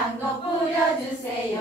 장도 뿌려주세요.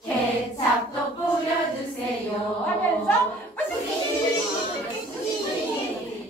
케찹도 뿌려주세요. 하면서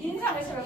인상을 서로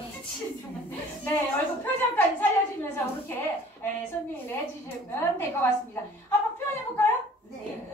네, 얼굴 표정까지 살려주면서 그렇게 손님을 해주시면 될 것 같습니다. 한번 표현해볼까요? 네.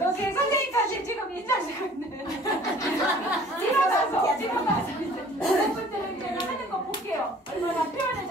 여기 선생님까지 지금 인사하시고 있는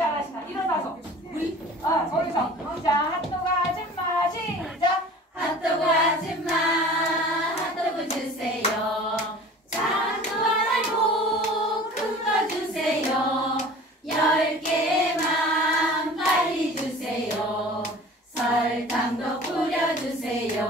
잘하시나 일어나서. 아 거기서. 자 핫도그 아줌마 시작. 핫도그 아줌마 핫도그 주세요. 작은 거 말고 큰 거 주세요. 열 개만 빨리 주세요. 설탕도 뿌려주세요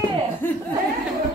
네,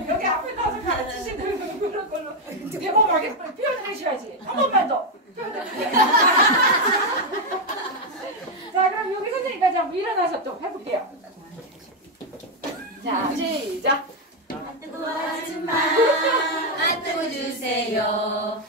여기 앞에 가서 가르치시는 그런 걸로 대범하게 표현을 해주셔야지. 한 번만 더. 자, 그럼 여기 선생님까지 한번 일어나서 또 해볼게요. 자, 시작. 핫도그 아줌마 핫도그 주세요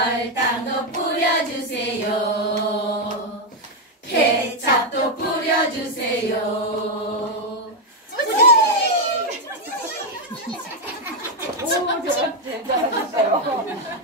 설탕도 뿌려주세요 케찹도 뿌려주세요 오.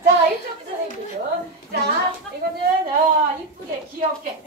자, 이쪽 선생님도. 자, 이거는, 어, 이쁘게, 귀엽게.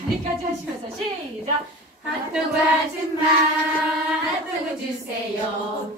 자리까지 하시면서 시작. 핫도그 아줌마 핫도그 주세요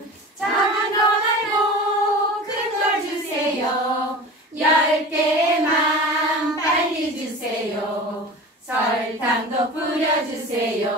설탕도 뿌려주세요.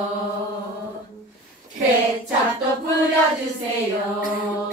케찹도 뿌려주세요